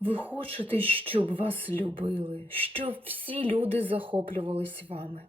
Ви хочете, щоб вас любили, щоб всі люди захоплювались вами.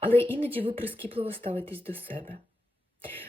Але іноді ви прискіпливо ставитесь до себе.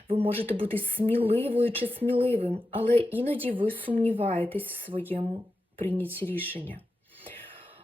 Ви можете бути сміливою чи сміливим, але іноді ви сумніваєтесь в своєму прийнятті рішення.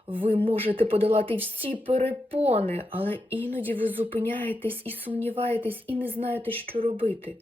Ви можете подолати всі перепони, але іноді ви зупиняєтесь і сумніваєтесь, і не знаєте, що робити.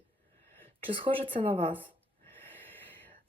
Чи схоже це на вас?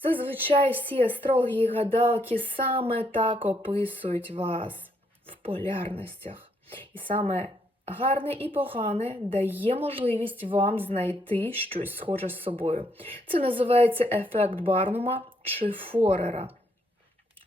Зазвичай всі астрологи і гадалки саме так описують вас в полярностях. І саме гарне і погане дає можливість вам знайти щось схоже з собою. Це називається ефект Барнума чи Форера.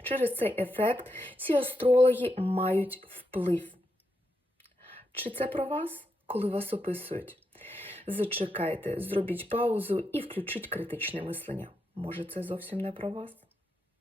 Через цей ефект ці астрологи мають вплив. Чи це про вас, коли вас описують? Зачекайте, зробіть паузу і включіть критичне мислення. Може, це зовсім не про вас?